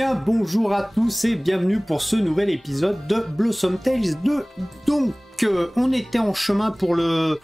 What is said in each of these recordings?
bien bonjour à tous et bienvenue pour ce nouvel épisode de Blossom Tales 2. Donc euh, on était en chemin pour le,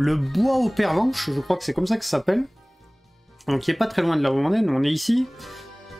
bois au pervenche, je crois que c'est comme ça que ça s'appelle. Donc il n'est pas très loin de là où on est, ici.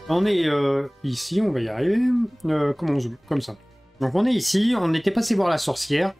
On est euh, ici, on va y arriver. Euh, on Comme ça. Donc on est ici, on était passé voir la sorcière.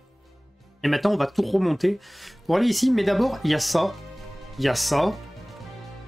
Et maintenant on va tout remonter pour aller ici. Mais d'abord il y a ça, il y a ça,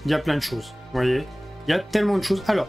il y a plein de choses. Vous voyez Il y a tellement de choses. Alors,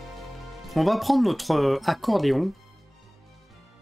on va prendre notre euh, accordéon.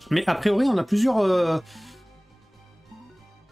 Mais a priori, on a plusieurs... euh,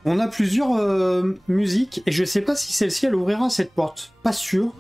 On a plusieurs euh, musiques. Et je sais pas si celle-ci, elle ouvrira cette porte. Pas sûr.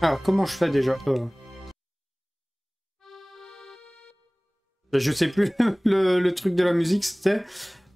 Alors, comment je fais déjà Euh? Je sais plus. le, le truc de la musique, c'était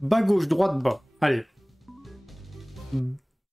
bas, gauche, droite, bas. Allez.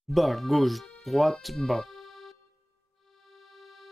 Bas, gauche, droite, bas.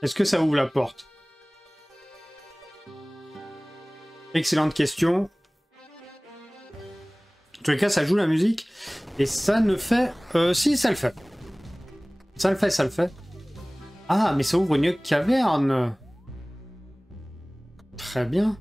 Est-ce que ça ouvre la porte? Excellente question. En tous les cas, ça joue la musique. Et ça ne fait... Euh, si, ça le fait. Ça le fait, ça le fait. Ah, mais ça ouvre une caverne. Très bien.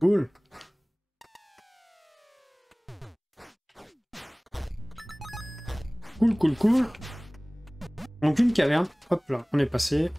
Cool. Cool, cool, cool. Donc une caverne. Hop là, on est passé.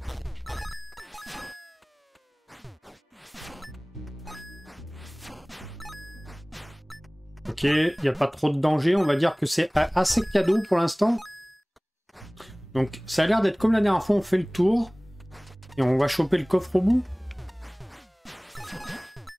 Ok, il n'y a pas trop de danger. On va dire que c'est assez cadeau pour l'instant. Donc ça a l'air d'être comme la dernière fois, on fait le tour. Et on va choper le coffre au bout.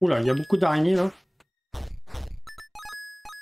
Oula, il y a beaucoup d'araignées là.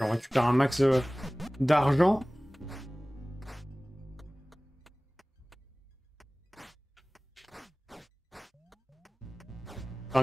On récupère un max euh, d'argent.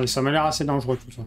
Ça m'a l'air assez dangereux tout ça.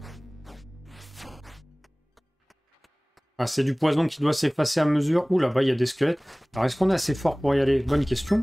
Ah, c'est du poison qui doit s'effacer à mesure. Ouh, là-bas, il y a des squelettes. Alors, est-ce qu'on est assez fort pour y aller? Bonne question.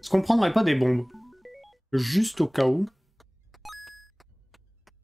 Est-ce qu'on prendrait pas des bombes? Juste au cas où.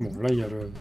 Bon, là, il y a le...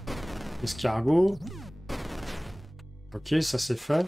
Ok, ça c'est fait.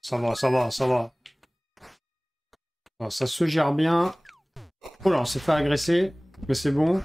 Ça va, ça va, ça va. Ça se gère bien. Oh là, on s'est fait agresser, mais c'est bon.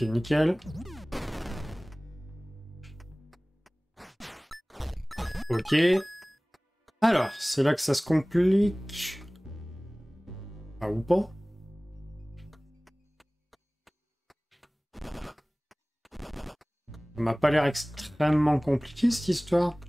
Ok, nickel. Ok. Alors, c'est là que ça se complique. Ah, ou pas Ça m'a pas l'air extrêmement compliqué, cette histoire.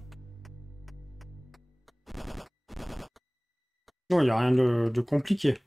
Non, il n'y a rien de, de compliqué.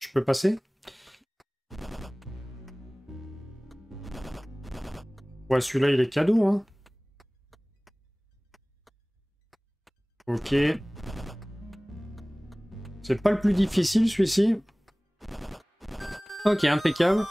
Je peux passer? Ouais, celui-là, il est cadeau, hein. Ok. C'est pas le plus difficile, celui-ci. Ok, impeccable.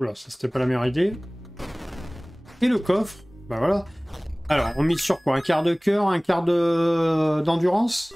Oula, ça, c'était pas la meilleure idée. Et le coffre. Bah voilà. Alors, on mise sur quoi? Un quart de cœur, un quart de d'endurance?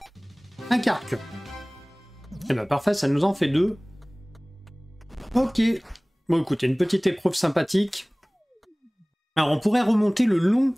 Un quart de cœur. Et bah parfait, ça nous en fait deux. Ok. Bon, écoutez, une petite épreuve sympathique. Alors, on pourrait remonter le long.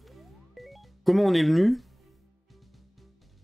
Comment on est venu?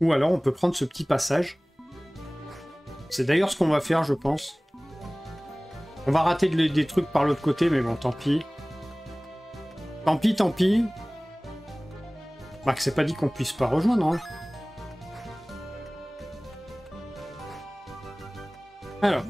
Ou alors, on peut prendre ce petit passage. C'est d'ailleurs ce qu'on va faire, je pense. On va rater des, trucs par l'autre côté, mais bon, tant pis. Tant pis, tant pis. Bah, que c'est pas dit qu'on puisse pas rejoindre, hein. Alors.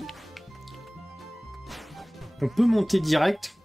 On peut monter direct.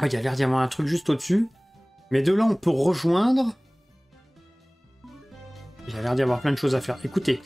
Ah, il y a l'air d'y avoir un truc juste au-dessus. Mais de là, on peut rejoindre. Il y a l'air d'y avoir plein de choses à faire. Écoutez,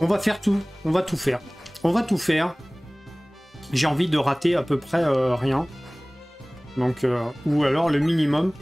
on va faire tout. On va tout faire. On va tout faire. J'ai envie de rater à peu près euh, rien. Donc, euh, ou alors le minimum.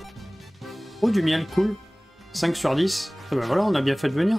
Oh, du miel, cool. 5 sur 10. Et ben voilà, on a bien fait de venir.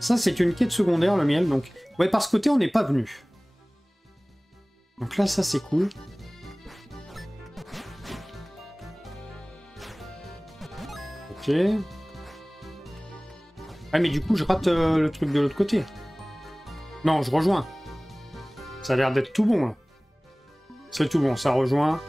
Ça, c'est une quête secondaire, le miel. Donc, ouais, par ce côté, on n'est pas venu. Donc là, ça, c'est cool. Ah mais du coup je rate euh, le truc de l'autre côté. Non, je rejoins. Ça a l'air d'être tout bon là. C'est tout bon, ça rejoint.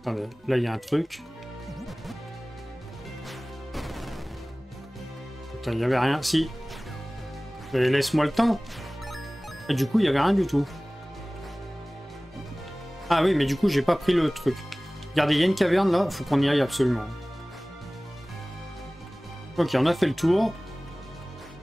Attendez, là il y a un truc. Putain, il n'y avait rien. Si. Laisse-moi le temps. Et du coup, il n'y avait rien du tout. Ah oui, mais du coup, j'ai pas pris le truc. Regardez, il y a une caverne là, faut qu'on y aille absolument. Ok, on a fait le tour.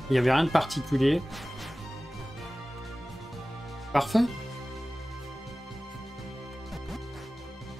Il n'y avait rien de particulier. Parfait.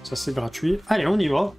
Ça c'est gratuit. Allez, on y va.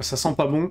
Ça sent pas bon.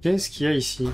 Qu'est-ce qu'il y a ici?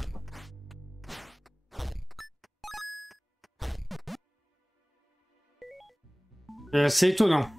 Euh, C'est étonnant.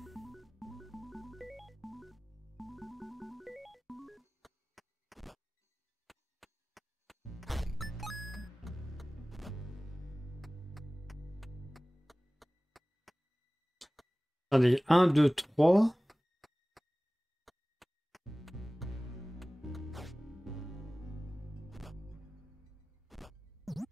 Allez, 1, 2, 3.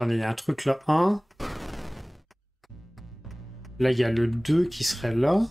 Attendez, il y a un truc là, 1. Là, il y a le 2 qui serait là.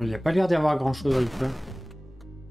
Il n'y a pas l'air d'y avoir grand chose le faire.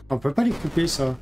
On peut pas les couper, ça.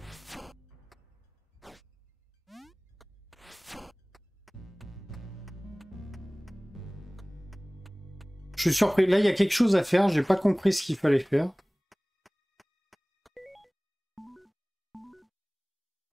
Je suis surpris. Là, il y a quelque chose à faire. J'ai pas compris ce qu'il fallait faire.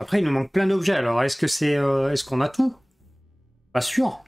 Après, il nous manque plein d'objets. Alors, est-ce que c'est... Euh, est-ce qu'on a tout? Pas sûr.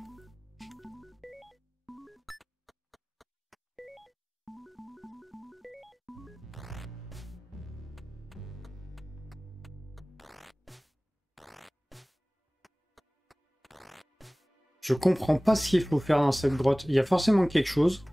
Je comprends pas ce qu'il faut faire dans cette grotte. Il y a forcément quelque chose.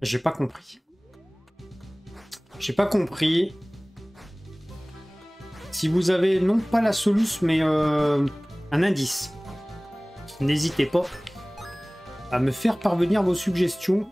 J'ai pas compris. J'ai pas compris. Si vous avez non pas la soluce, mais euh, un indice, n'hésitez pas à me faire parvenir vos suggestions.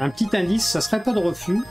Un petit indice, ça serait pas de refus.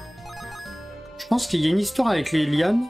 Je pense qu'il y a une histoire avec les lianes.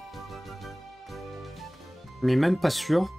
Mais même pas sûr.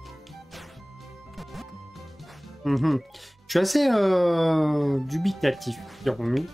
Mhm. Je suis assez euh, dubitatif, dirons-nous.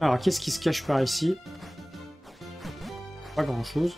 Alors, qu'est-ce qui se cache par ici? Pas grand-chose.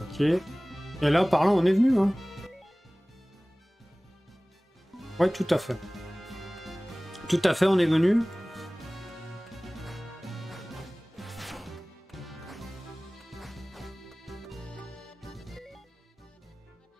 Ok. Et là, par là, on est venu, hein Ouais, tout à fait. Tout à fait, on est venu.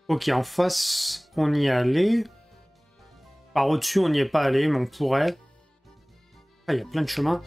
Ok, en face, on y est allé. Par au-dessus, on n'y est pas allé, mais on pourrait. Ah, il y a plein de chemins.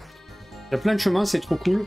Y a plein de chemins, c'est trop cool.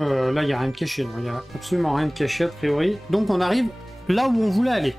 Euh, là, il n'y a rien de caché. Il n'y a absolument rien de caché, a priori. Donc, on arrive là où on voulait aller.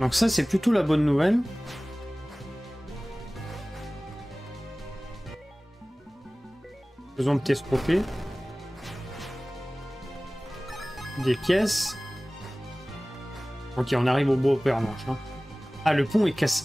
Donc ça, c'est plutôt la bonne nouvelle. Faisons le test des pièces. Ok, on arrive au beau père manche. Hein. Ah, le pont est cassé.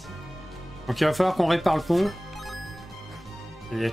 Donc il va falloir qu'on répare le pont.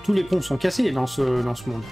Tous les ponts sont cassés dans ce, dans ce monde.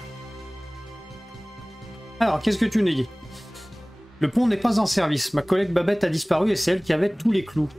Alors, qu'est-ce que tu dis? Le pont n'est pas en service. Ma collègue Babette a disparu et c'est elle qui avait tous les clous.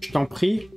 Je t'en prie.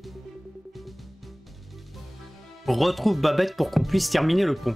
Retrouve Babette pour qu'on puisse terminer le pont.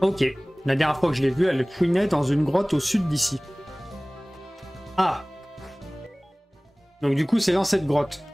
Ok. La dernière fois que je l'ai vue, elle fouinait dans une grotte au sud d'ici. Ah Donc du coup, c'est dans cette grotte.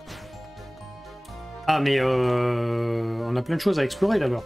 Ah, mais euh, on a plein de choses à explorer d'abord.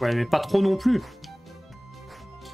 Ouais, mais pas trop non plus.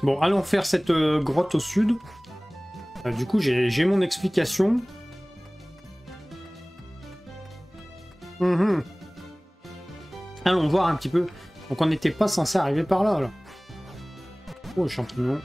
Bon, allons faire cette euh, grotte au sud. Euh, du coup, j'ai mon explication. Mhm. Allons voir un petit peu. Donc on n'était pas censé arriver par là, là. Oh, champignon.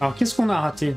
Alors, qu'est-ce qu'on a raté?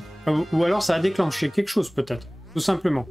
Ou alors ça a déclenché quelque chose, peut-être. Tout simplement.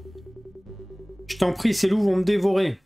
Je t'en prie, ces loups vont me dévorer.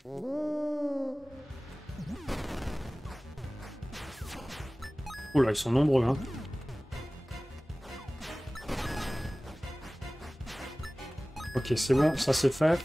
Oula, ils sont nombreux, hein. Ok, c'est bon, ça c'est fait.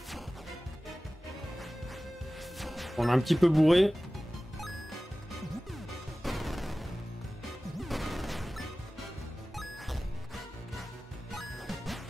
On a un petit peu bourré.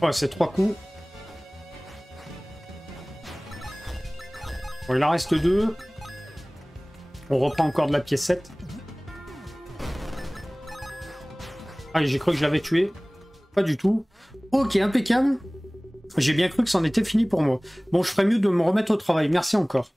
Ouais, c'est trois coups. Bon, il en reste deux. On reprend encore de la pièce 7. Ah, j'ai cru que je l'avais tué. Pas du tout. Ok, impeccable. J'ai bien cru que c'en était fini pour moi. Bon, je ferais mieux de me remettre au travail. Merci encore.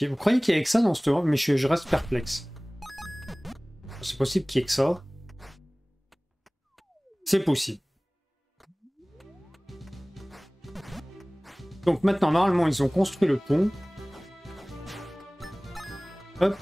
Vous croyez qu'il y a que ça dans ce Mais je, je reste perplexe. C'est possible qu'il y ait que ça. C'est possible. Donc maintenant, normalement, ils ont construit le pont. Hop.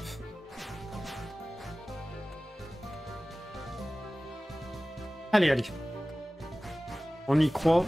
Allez, allez. On y croit.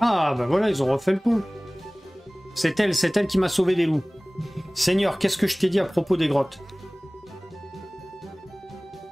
Ah, bah voilà, ils ont refait le pont. C'est elle, c'est elle qui m'a sauvé des loups. Seigneur, qu'est-ce que je t'ai dit à propos des grottes?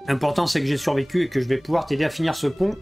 L'important, c'est que j'ai survécu et que je vais pouvoir t'aider à finir ce pont.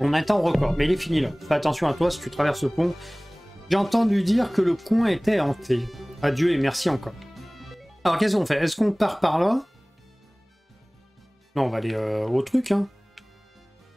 On a un temps record, mais il est fini là. Fais attention à toi si tu traverses ce pont. J'ai entendu dire que le coin était hanté. Adieu et merci encore. Alors, qu'est-ce qu'on fait? Est-ce qu'on part par là? Non, on va aller euh, au truc. Hein.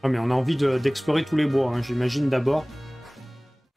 Ah, mais on a envie d'explorer tous les bois, hein, j'imagine d'abord.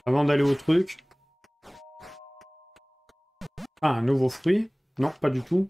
Avant d'aller au truc. Ah, un nouveau fruit Non, pas du tout.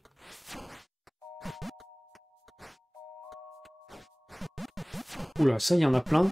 Oula, ça, y en a plein.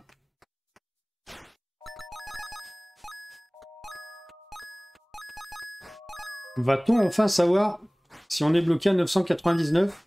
Va-t-on enfin savoir si on est bloqué à 999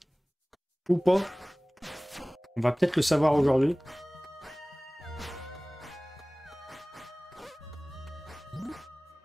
ou pas? On va peut-être le savoir aujourd'hui.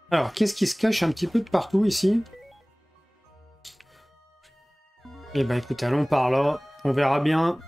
Alors, qu'est-ce qui se cache un petit peu de partout ici? Eh ben écoutez, allons par là. On verra bien.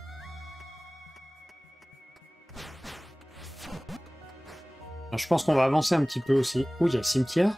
Je pense qu'on va avancer un petit peu aussi. Oh, il y a le cimetière.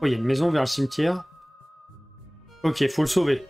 Oh, il y a une maison vers le cimetière. Ok, faut le sauver.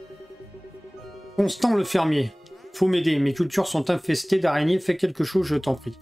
Constant le fermier. Faut m'aider, mes cultures sont infestées d'araignées. Fais quelque chose, je t'en prie.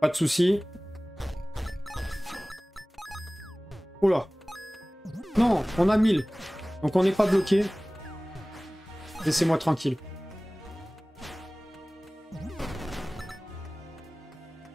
Pas de soucis. Oula. Non, on a 1000. Donc on n'est pas bloqué. Laissez-moi tranquille.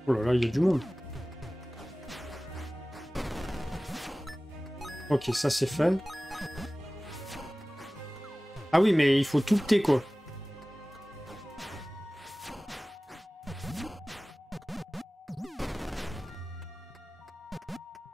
Oh là là, il y a du monde. Ok, ça c'est fait. Ah oui, mais il faut tout thé, quoi.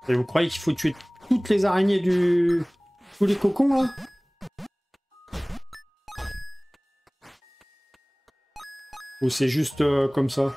Et vous croyez qu'il faut tuer toutes les araignées du... Tous les cocons, là? Ou c'est juste euh, comme ça?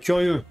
Curieux.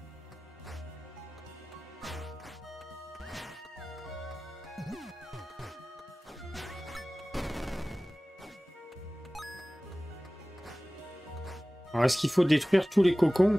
Est-ce qu'il faut détruire tous les cocons?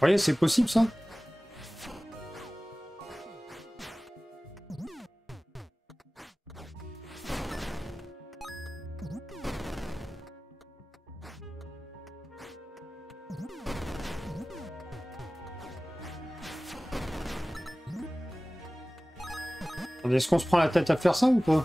Voyez, c'est possible, ça? Est-ce qu'on se prend la tête à faire ça ou pas?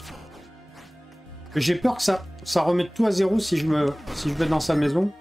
J'ai peur que ça, ça remette tout à zéro si je, me, si je vais dans sa maison.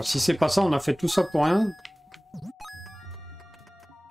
si c'est pas ça, on a fait tout ça pour rien.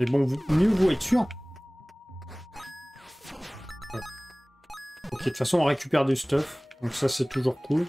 Mais bon, mieux vous être sûr. Ok, de toute façon, on récupère du stuff. Donc ça, c'est toujours cool.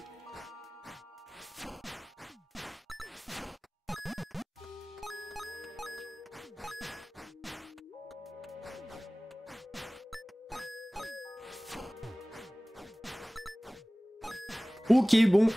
Bon,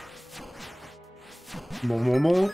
bon, bon.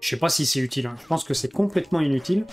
Je sais pas si c'est utile. Hein. Je pense que c'est complètement inutile.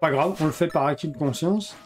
Pas grave, on le fait par acquis de conscience.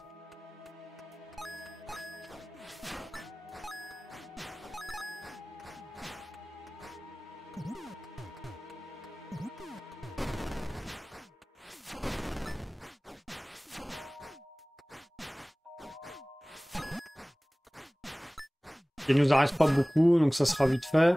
Il reste pas beaucoup, donc ça sera vite fait.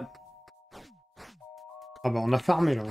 Ah bah on a farmé là.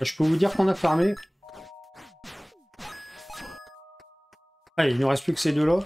Je peux vous dire qu'on a farmé. Allez, il nous reste plus que ces deux-là.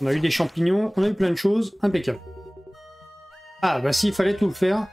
On a eu des champignons, on a eu plein de choses, impeccable. Ah, bah s'il fallait tout le faire.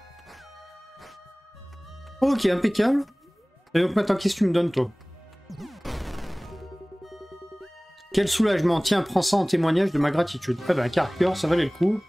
Ok, impeccable. Et donc maintenant, qu'est-ce que tu me donnes, toi? Quel soulagement. Tiens, prends ça en témoignage de ma gratitude. Ah bah, un ça valait le coup.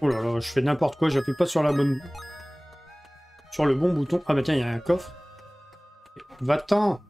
Oh là là, je fais n'importe quoi, j'appuie pas sur la bonne... Sur le bon bouton. Ah bah tiens, il y a un coffre. Va-t'en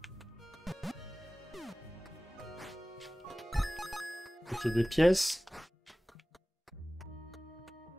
Ok, des pièces.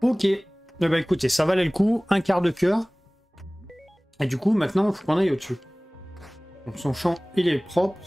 Ok. Eh bah écoutez, ça valait le coup. Un quart de cœur. Et du coup, maintenant, il faut qu'on aille au-dessus. Donc son champ, il est propre.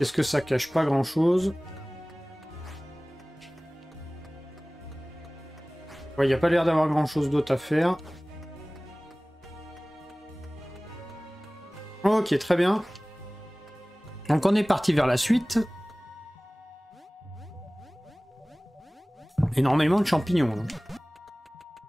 Est-ce que ça cache pas grand-chose? Il n'y a pas l'air d'avoir grand-chose d'autre à faire. Ok, très bien. Donc on est parti vers la suite. Énormément de champignons. Hein.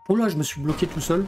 Oh là, je me suis bloqué tout seul.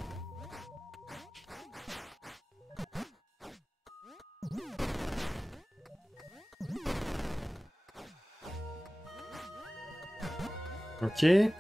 Qu'est-ce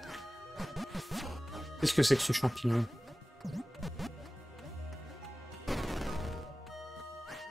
que c'est que ce champignon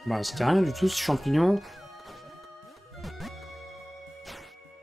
Bah, c'était rien du tout, ce champignon.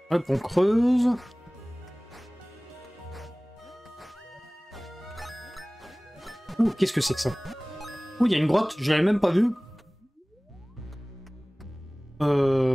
Hop, on creuse. Ouh, qu'est-ce que c'est que ça Ouh, il y a une grotte, je l'avais même pas vue. Euh...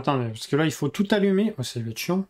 attendez, parce que là il faut tout allumer. Oh, c'est le chiant.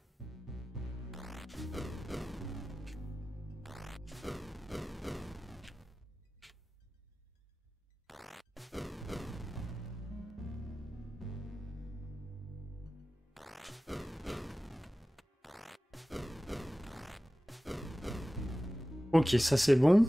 Ok, ça c'est bon.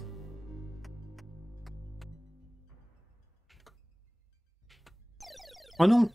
Oh non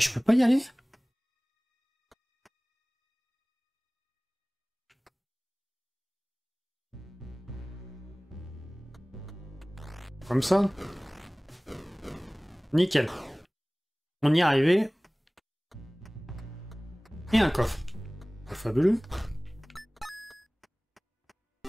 Je peux pas y aller? Comme ça? Nickel. On y est arrivé. Et un coffre. Fabuleux.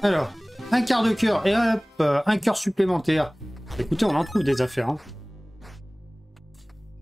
Alors, un quart de cœur et hop, un cœur supplémentaire. Écoutez, on en trouve des affaires. Hein.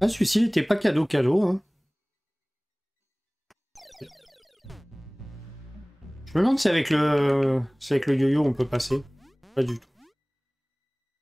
Ah, celui-ci n'était pas cadeau cadeau. Hein. Je me demande si avec le, si avec le yo-yo on peut passer. Pas du tout.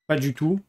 Pas du tout.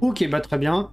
Ok, bah très bien.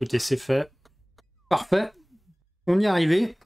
Écoutez, c'est fait. Parfait. On y est arrivé.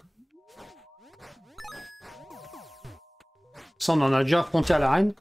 Ça, on en a déjà affronté à l'arène.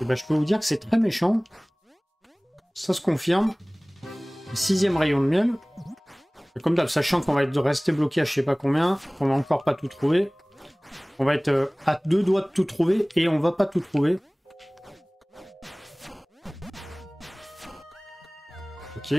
Et bah, je peux vous dire que c'est très méchant. Ça se confirme. Sixième rayon de miel. comme d'hab, sachant qu'on va être resté bloqué à je sais pas combien, qu'on va encore pas tout trouver. On va être euh, à deux doigts de tout trouver et on va pas tout trouver. Ok.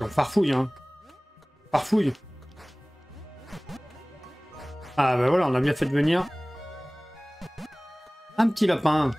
On farfouille, hein. Farfouille. Ah bah voilà, on a bien fait de venir. Un petit lapin.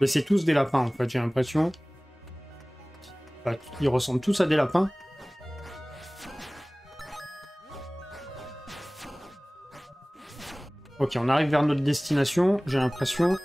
Mais c'est tous des lapins, en fait, j'ai l'impression. ils ressemblent tous à des lapins. Ok, on arrive vers notre destination, j'ai l'impression.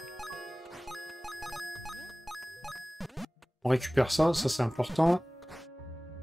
On récupère ça, ça c'est important.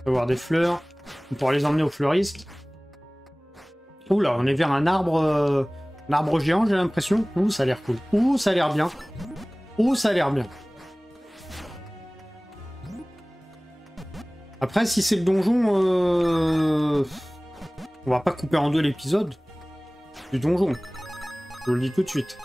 On peut avoir des fleurs. On pourra les emmener au fleuriste. Oula, on est vers un arbre... euh, un arbre géant, j'ai l'impression. Ouh, ça a l'air cool. Ouh, ça a l'air bien. Ouh, ça a l'air bien. Après, si c'est le donjon... euh, On va pas couper en deux l'épisode du donjon. Je le dis tout de suite.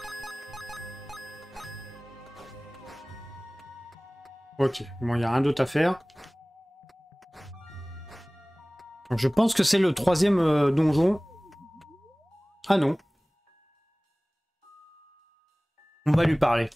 Ok, bon, il n'y a rien d'autre à faire. Je pense que c'est le troisième euh, donjon. Ah non. On va lui parler.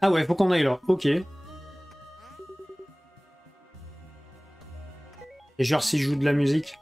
Ah ouais, faut qu'on aille là. Ok. Et genre s'il joue de la musique.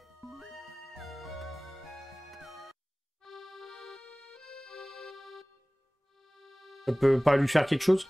Ça peut pas lui faire quelque chose?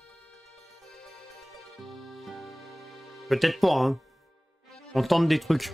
Peut-être pas, hein. On tente des trucs.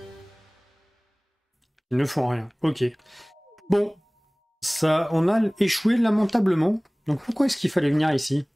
Ils ne font rien. Ok. Bon. Ça, on a échoué lamentablement. Donc pourquoi est-ce qu'il fallait venir ici?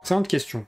Excellente question.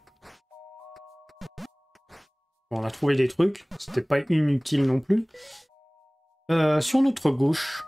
On a trouvé des trucs. C'était pas inutile non plus. Euh, sur notre gauche.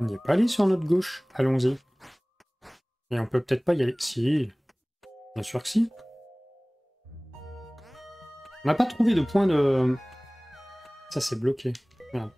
On n'y est pas allé sur notre gauche. Allons-y. Et on peut peut-être pas y aller. Si. Bien sûr que si. On n'a pas trouvé de point de... Ça, c'est bloqué. Merde.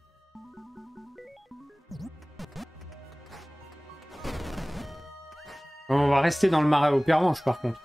On va rester dans le marais au Pervenche, par contre.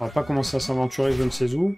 On va pas commencer à s'aventurer je ne sais où.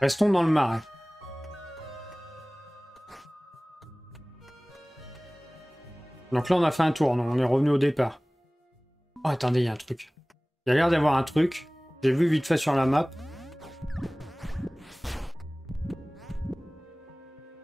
Restons dans le marais. Donc là, on a fait un tour, On est revenu au départ. Oh, attendez, il y a un truc. Il y a l'air d'avoir un truc. J'ai vu vite fait sur la map.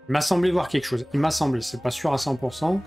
Il m'a semblé voir quelque chose. Il m'a semblé, c'est pas sûr à 100%.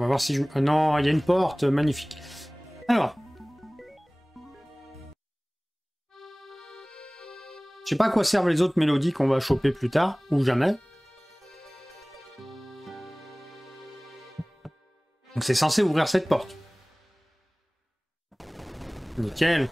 On va voir si je... Ah non, il y a une porte, magnifique. Alors. Je sais pas à quoi servent les autres mélodies qu'on va choper plus tard, ou jamais. Donc c'est censé ouvrir cette porte. Nickel.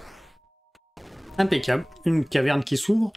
Impeccable. Une caverne qui s'ouvre.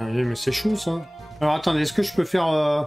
Allez, mais c'est chou ça. Alors attendez, est-ce que je peux faire... euh,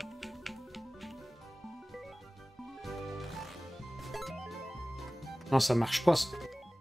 Ça marche pas.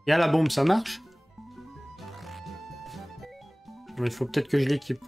Et à la bombe, ça marche il faut peut-être que je l'équipe.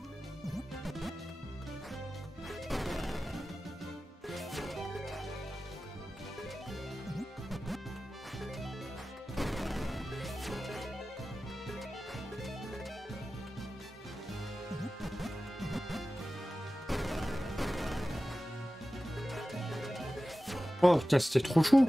Oh putain, c'était trop chaud.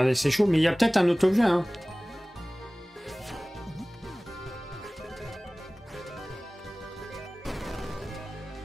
Attendez, c'est chaud, mais il y a peut-être un autre objet, hein.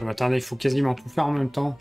Ah attendez, il faut quasiment tout faire en même temps.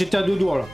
J'étais à deux doigts là.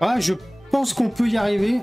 Ah, je pense qu'on peut y arriver.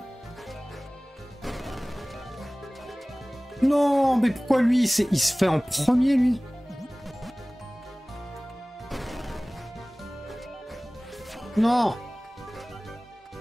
Non, mais pourquoi lui, il, se fait en premier, lui? Non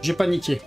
J'ai paniqué.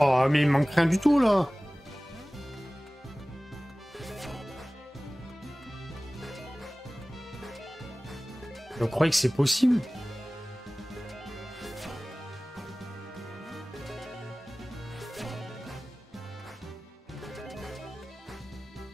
Oh, mais il manque rien du tout, là Je croyais que c'est possible.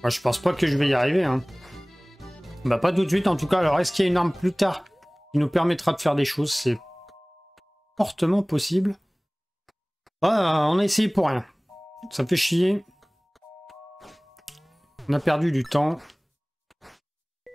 Moi, je pense pas que je vais y arriver. Hein. Bah, pas tout de suite, en tout cas. Alors, est-ce qu'il y a une arme plus tard qui nous permettra de faire des choses? C'est fortement possible. Ah, on a essayé pour rien. Ça fait chier. On a perdu du temps.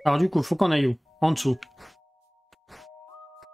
Alors, du coup, faut qu'on aille où? En dessous.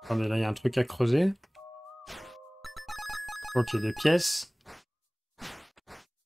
Attendez, là, il y a un truc à creuser. Ok, des pièces.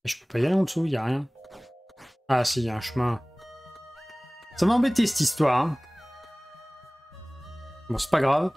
Je peux pas y aller en dessous, il n'y a rien. Ah si, il y a un chemin. Ça m'a embêté cette histoire. Hein. Bon, c'est pas grave.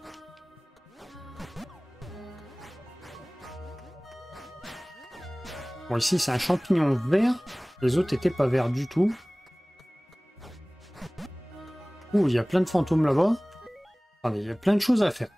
Bon, ici, c'est un champignon vert. Les autres étaient pas verts du tout. Ouh, il y a plein de fantômes là-bas. il y a plein de choses à faire.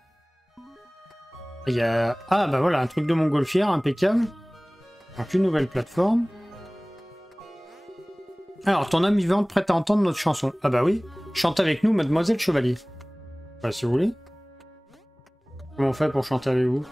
Il y a... Ah, bah voilà, un truc de montgolfière, impeccable. Donc, une nouvelle plateforme. Alors, ton âme vivante prête à entendre notre chanson. Ah bah oui. Chante avec nous, mademoiselle Chevalier. Bah, si vous voulez. Comment on fait pour chanter avec vous?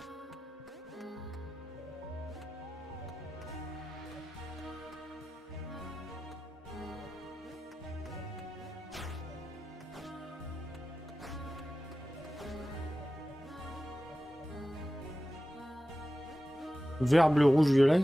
Vert, bleu, rouge, violet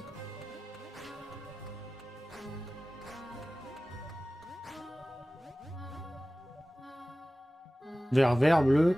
Vert, vert, bleu,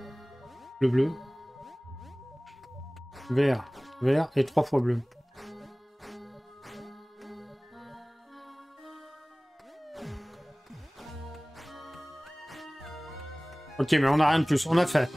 bleu, bleu. Vert, vert et trois fois bleu. Ok, mais on n'a rien de plus. On a fait.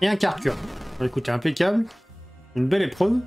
Et un carcure. Écoutez, impeccable. Une belle épreuve.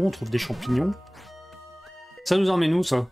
on trouve des champignons. Ça nous emmène où, ça?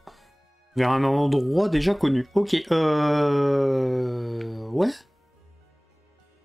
Vers un endroit déjà connu. Ok, euh... Ouais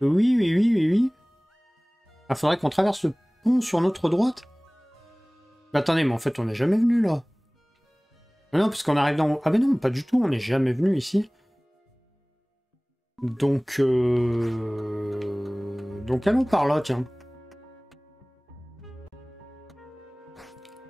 oui, oui, oui, oui, oui. Ah, faudrait qu'on traverse le pont sur notre droite bah, attendez, mais en fait, on n'est jamais venu là. non, parce qu'on arrive dans... Ah, mais non, pas du tout, on n'est jamais venu ici. Donc... Euh... Donc allons par là, tiens.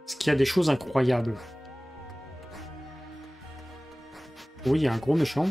Est-ce qu'il y a des choses incroyables? Oui, il y a un gros méchant.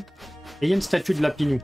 Et il y a une statue de Lapinou.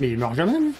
Mais il meurt jamais, lui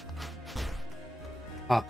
Ah.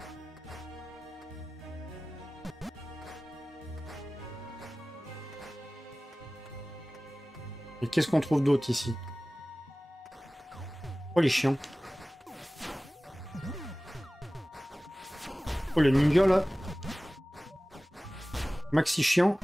Et qu'est-ce qu'on trouve d'autre ici? Oh, les chiens. Oh, le ninja, là. Maxi chiant.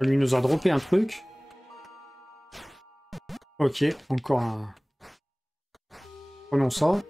Lui nous a droppé un truc. Ok, encore un... Ça.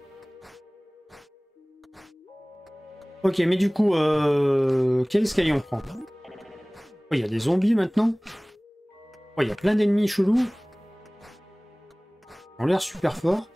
Ok, mais du coup, euh, quel escalier on prend? Oh, il y a des zombies maintenant Oh, il y a plein d'ennemis chelous. Ils ont l'air super forts.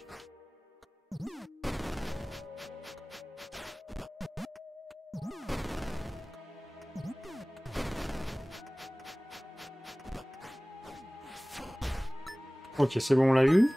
Ok, c'est bon, on l'a eu.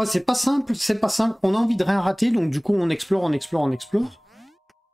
Oh, c'est pas simple, c'est pas simple. On a envie de rien rater, donc du coup on explore, on explore, on explore.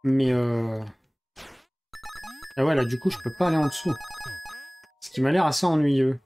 Mais euh... Ah ouais, là du coup je peux pas aller en dessous. Ce qui m'a l'air assez ennuyeux.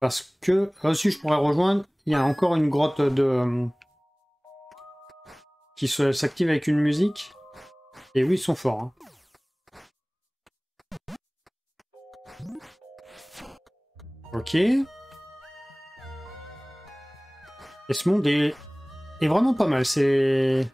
Parce que... Ah si, je pourrais rejoindre. Il y a encore une grotte de... Qui s'active avec une musique. Et oui, ils sont forts. Hein. Ok. Et ce monde est, vraiment pas mal. C'est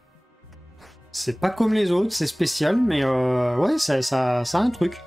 c'est pas comme les autres, c'est spécial, mais euh, ouais, ça, ça, a un truc.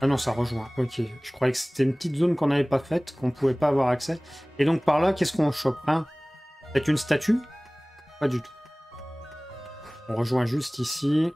Ah non, ça rejoint. Ok, je croyais que c'était une petite zone qu'on n'avait pas faite, qu'on pouvait pas avoir accès. Et donc par là, qu'est-ce qu'on chope hein? Peut-être une statue? Pas du tout. On rejoint juste ici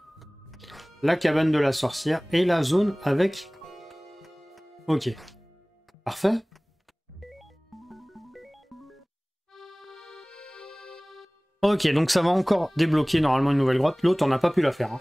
la cabane de la sorcière et la zone avec... Ok. Parfait. Ok, donc ça va encore débloquer normalement une nouvelle grotte. L'autre, on n'a pas pu la faire. hein.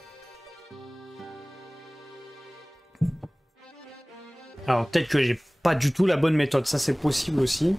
Alors peut-être que j'ai pas du tout la bonne méthode, ça c'est possible aussi.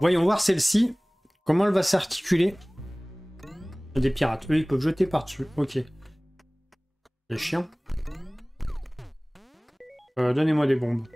Voyons voir celle-ci, comment elle va s'articuler? Des pirates, eux ils peuvent jeter par-dessus, ok. Les chiens. Euh, Donnez-moi des bombes.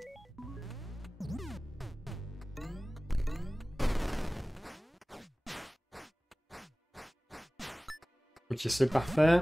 C'est parfait.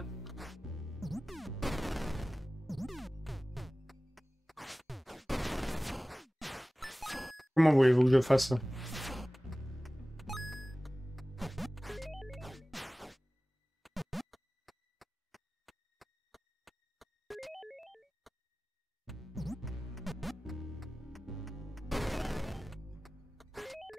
Comment voulez-vous que je fasse ça?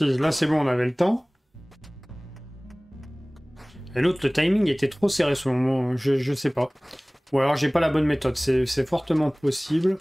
Là c'est bon, on avait le temps. Et l'autre, le timing était trop serré selon moi, je, je sais pas. Ou alors j'ai pas la bonne méthode, c'est c'est fortement possible.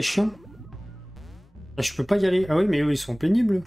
Les chiens. Ah, je peux pas y aller. Ah oui, mais eux, ils sont pénibles.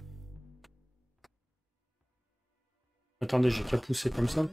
Attendez, j'ai qu'à pousser comme ça.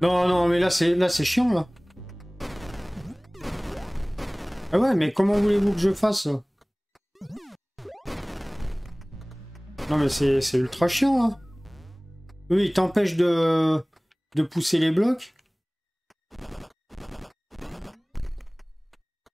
Non, non, mais là, c'est là, c'est chiant, là. Ah ouais, mais comment voulez-vous que je fasse Non, mais c'est ultra chiant, là. Eux, ils t'empêchent de... de pousser les blocs.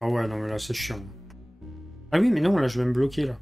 Ah ouais, non, mais là, c'est chiant. Ah oui, mais non, là, je vais me bloquer, là.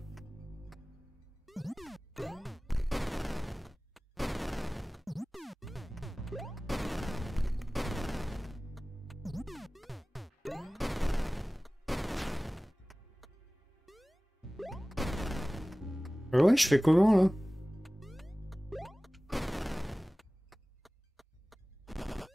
Ah ouais, je fais comment, là?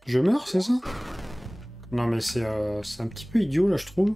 Je meurs, c'est ça? Non, mais c'est euh, c'est un petit peu idiot, là, je trouve.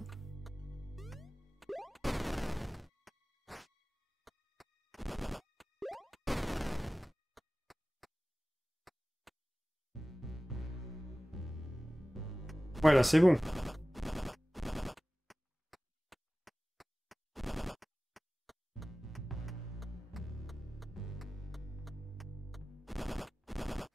C'est bon.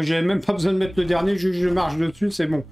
J'avais même pas besoin de mettre le dernier, je, je marche dessus, c'est bon.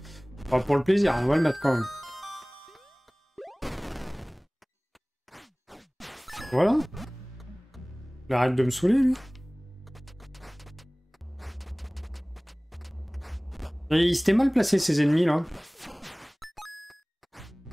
Pour le plaisir, on va le mettre quand même. Voilà. Il arrête de me saouler, lui. Et il s'était mal placé, ses ennemis, là.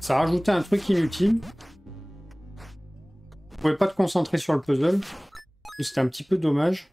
Ça rajoutait un truc inutile. Vous pouvez pas te concentrer sur le puzzle. C'était un petit peu dommage.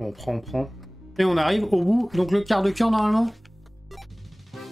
On prend, on prend. Et on arrive au bout. Donc le quart de cœur normalement.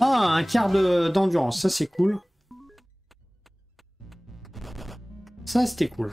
Ah, un quart de- d'endurance. Ça c'est cool. Ça c'était cool.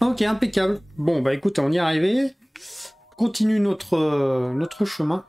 Ok, impeccable. Bon, bah écoute, on y est arrivé. Continue notre, euh, notre chemin.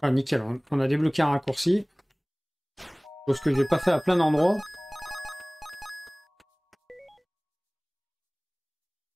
Ah, nickel. On, a débloqué un raccourci. Chose que j'ai pas fait à plein d'endroits.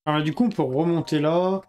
Alors du coup, on peut remonter là.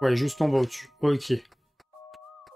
Ouais, juste en bas au-dessus. Ok.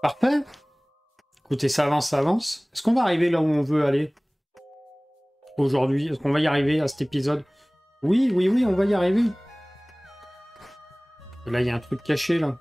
Parfait. Écoutez, ça avance, ça avance. Est-ce qu'on va arriver là où on veut aller? Aujourd'hui Est-ce qu'on va y arriver à cet épisode? Oui, oui, oui, on va y arriver. Et là, il y a un truc caché, là.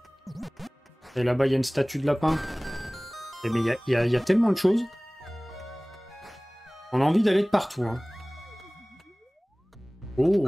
Et là-bas, il y a une statue de lapin. Et mais il y a, il y a- tellement de choses. On a envie d'aller de partout. Hein. Oh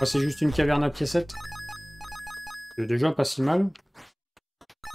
Ah, C'est juste une caverne à piécettes. Déjà pas si mal.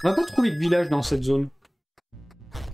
On n'a pas trouvé de village dans cette zone.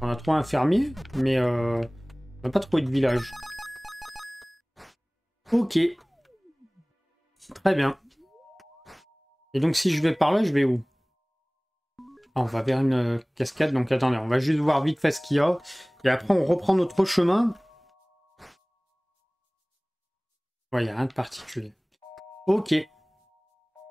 On a trouvé un fermier, mais euh, on n'a pas trouvé de village. Ok. Très bien. Et donc si je vais par là, je vais où? Ah, On va vers une euh, cascade, donc attendez, on va juste voir vite fait ce qu'il y a. Et après on reprend notre chemin. Ouais, il n'y a rien de particulier. Ok.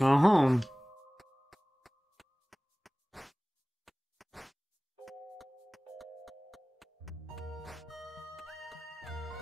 Ah, ah.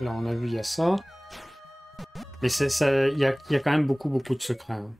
Là, on a vu, il y a ça. Mais il y a, quand même beaucoup, beaucoup de secrets. Hein.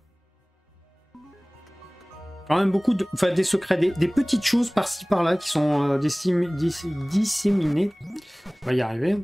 Quand même beaucoup de... Enfin, des secrets, des, petites choses par-ci, par-là qui sont euh, disséminées. On va y arriver.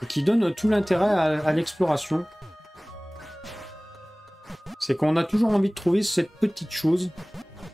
Et qui donnent tout l'intérêt à, l'exploration. C'est qu'on a toujours envie de trouver cette petite chose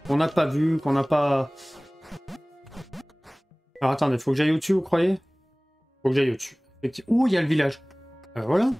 qu'on n'a pas vue, qu'on n'a pas... Alors attendez, faut que j'aille au-dessus, vous croyez? Faut que j'aille au-dessus. Ouh, il y a le village. Euh, voilà.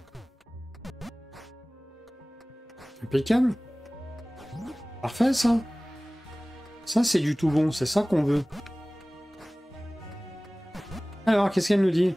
Impeccable. Parfait, ça. Ça, c'est du tout bon. C'est ça qu'on veut. Alors, qu'est-ce qu'elle nous dit?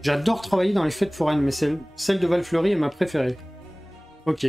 J'adore travailler dans les fêtes foraines, mais celle, celle de Valfleury est ma préférée. Ok.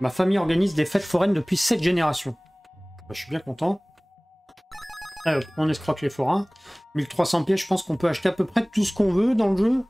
Ma famille organise des fêtes foraines depuis cette génération. Bah, je suis bien content on escroque les forains. 1300 pièces, je pense qu'on peut acheter à peu près tout ce qu'on veut dans le jeu.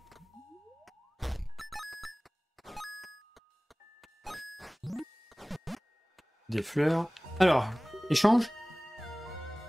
Des fleurs. Alors, échange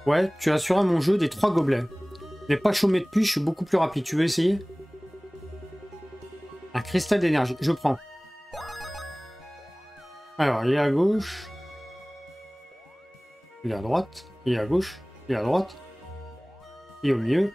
Ouais, tu as à mon jeu des trois gobelets. Je n'ai pas chômé depuis, je suis beaucoup plus rapide. Tu veux essayer? Un cristal d'énergie, je prends. Alors, il est à gauche. Il est à droite. Il est à gauche et à droite, et au milieu,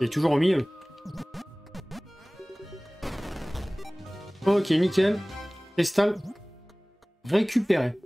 et toujours au milieu. Ok, nickel. Cristal récupéré.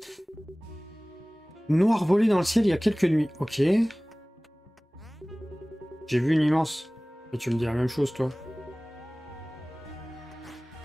Noir volé dans le ciel il y a quelques nuits. Ok. J'ai vu une immense. Et tu me dis la même chose, toi.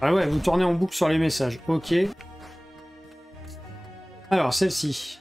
Ah ouais, vous tournez en boucle sur les messages. Ok. Alors, celle-ci.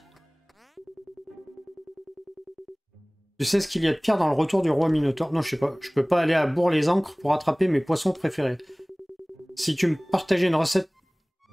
Tu sais ce qu'il y a de pire dans le retour du roi Minotaur? Non, je sais pas. Je peux pas aller à Bourg-les-Ancres pour attraper mes poissons préférés. Si tu me partageais une recette...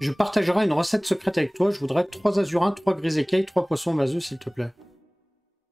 Je partagerai une recette secrète avec toi. Je voudrais 3 azurins, 3 gris écailles, 3 poissons vaseux, s'il te plaît.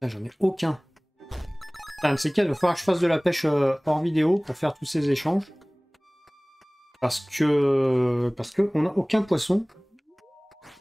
J'en ai aucun. Enfin, c'est il va falloir que je fasse de la pêche euh, hors vidéo pour faire tous ces échanges. Parce que... Parce qu'on n'a aucun poisson.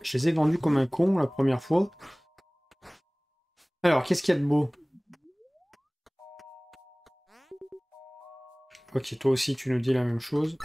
Je les ai vendus comme un con la première fois. Alors, qu'est-ce qu'il y a de beau? Ok, toi aussi, tu nous dis la même chose.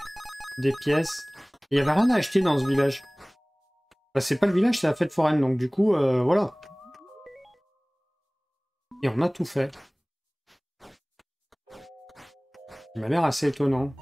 Des pièces. Il n'y avait rien à acheter dans ce village. Bah, c'est pas le village, c'est la fête foraine, donc du coup, euh, voilà. Et on a tout fait. Il m'a l'air assez étonnant.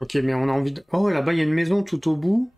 Ok, mais on a envie de... Oh, là-bas, il y a une maison tout au bout.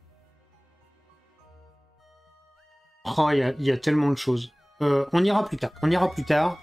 Oh, il y, a, tellement de choses. Euh, on ira plus tard. On ira plus tard.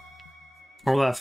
On va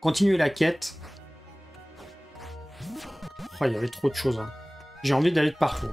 continuer la quête. Oh, il y avait trop de choses. Hein. J'ai envie d'aller de partout.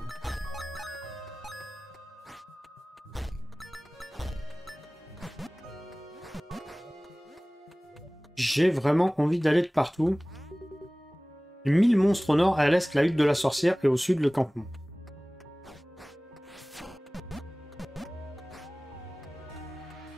J'ai vraiment envie d'aller de partout. 1000 monstres au nord, à l'est la hutte de la sorcière et au sud le campement.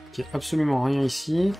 Ok, absolument rien ici.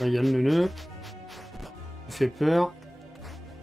il y a le nœud. Ça fait peur.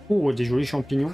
Oh, des jolis champignons.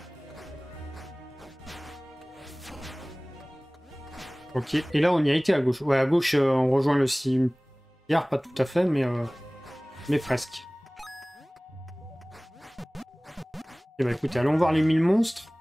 Ok, et là on y a été à gauche. Ouais, à gauche euh, on rejoint le cimetière, pas tout à fait, mais, euh, mais presque. Eh bah écoutez, allons voir les 1000 monstres.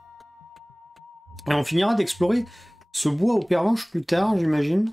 Et on finira d'explorer ce bois au pervenche plus tard, j'imagine.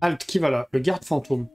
Halt, qui va là? Le garde fantôme.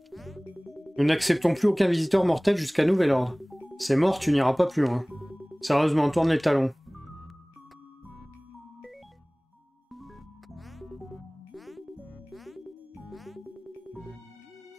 Nous n'acceptons plus aucun visiteur mortel jusqu'à nouvel ordre. C'est mort, tu n'iras pas plus loin. Sérieusement, tourne les talons.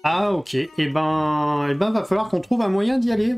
Ah ok, et eh ben, eh ben va falloir qu'on trouve un moyen d'y aller.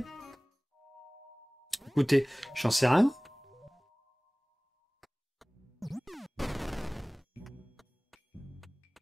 J'en sais rien.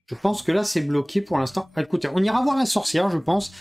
Je pense que là, c'est bloqué pour l'instant. Écoutez, on ira voir la sorcière, je pense.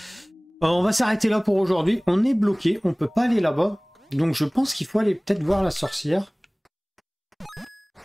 Euh, on va s'arrêter là pour aujourd'hui. On est bloqué, on peut pas aller là-bas. Donc je pense qu'il faut aller peut-être voir la sorcière.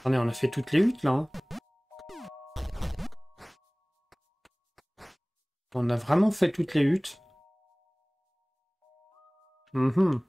Attendez, on a fait toutes les huttes, là. Hein. On a vraiment fait toutes les huttes. Mhm.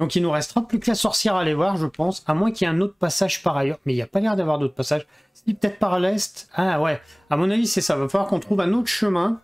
Donc il nous restera plus que la sorcière à aller voir, je pense, à moins qu'il y ait un autre passage par ailleurs. Mais il n'y a pas l'air d'avoir d'autres passages. Si, peut-être par l'est. Ah ouais, à mon avis c'est ça, va falloir qu'on trouve un autre chemin.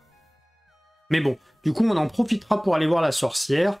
Mais bon, du coup on en profitera pour aller voir la sorcière.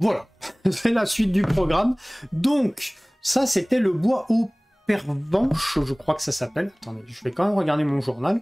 Voilà, c'est la suite du programme. Donc, ça c'était le bois au pervenche, je crois que ça s'appelle. Attendez, je vais quand même regarder mon journal.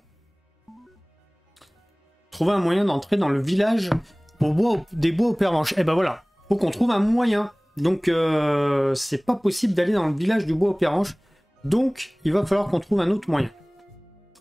Trouver un moyen d'entrer dans le village au bois, des bois au pervenche. Eh ben voilà, qu'on trouve un moyen. Donc, euh, c'est pas possible d'aller dans le village du bois au Perranche. Donc, il va falloir qu'on trouve un autre moyen.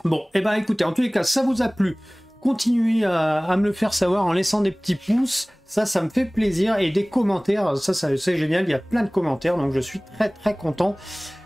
Bon, et eh ben écoutez, en tous les cas, ça vous a plu. Continuez à, me le faire savoir en laissant des petits pouces. Ça, ça me fait plaisir. Et des commentaires, ça, ça c'est génial. Il y a plein de commentaires, donc je suis très très content.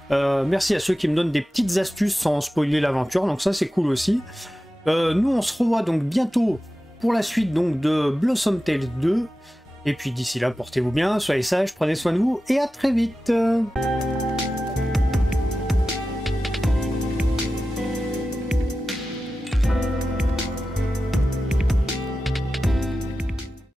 Euh, merci à ceux qui me donnent des petites astuces sans spoiler l'aventure. Donc ça, c'est cool aussi. Euh, nous, on se revoit donc bientôt pour la suite donc de Blossom Tales 2. Et puis d'ici là, portez-vous bien, soyez sages, prenez soin de vous et à très vite